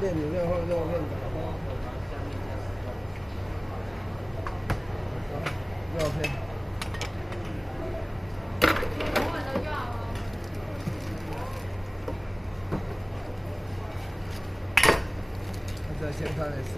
练你练后肉练打包，肉片。再先看一次。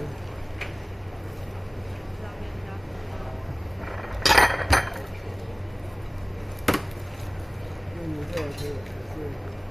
嗯，这个是是。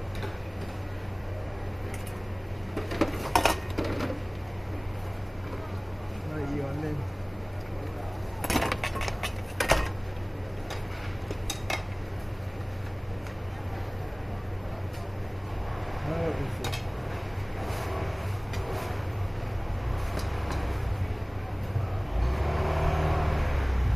Não,